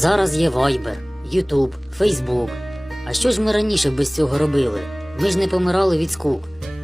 Зараз є Viber, YouTube, Facebook. А що ж ми раніше без цього робили? Ми ж не помирали від скук.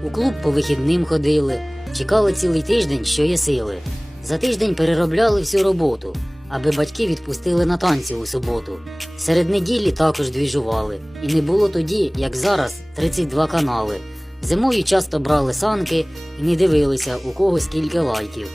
У клуб по вихідним ходили, чекали цілий тиждень, що є сили. За тиждень переробляли всю роботу, аби батьки відпустили на танці у суботу. Серед неділі також двіжували. І не було тоді, як зараз, 32 канали. Зимою часто брали санки і не дивилися, у кого скільки лайків.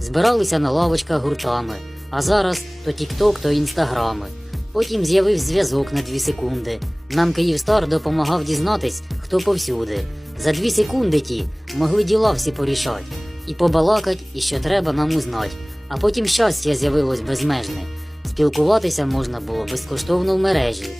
Збиралися на лавочках гуртами, а зараз то Тікток, то інстаграми. Потім з'явився зв'язок на 2 секунди. Нам Київстар допомагав дізнатись, хто повсюди. За 2 секунди ті могли діла всі порішать. І побалакать, і що треба нам узнать. А потім щастя з'явилось безмежне. Спілкуватися можна було безкоштовно в мережі.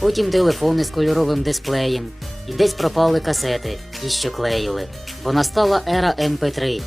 Потім телефони з кольоровим дисплеєм, і десь пропали касети, ті, що клеїли, бо настала ера МП3.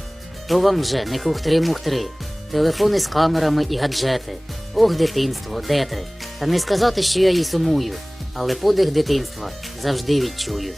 То вам вже не хухтри-мухтри, телефони з камерами і гаджети. Ох, дитинство, де ти? Та не сказати, що я їй сумую, але подих дитинства завжди відчую.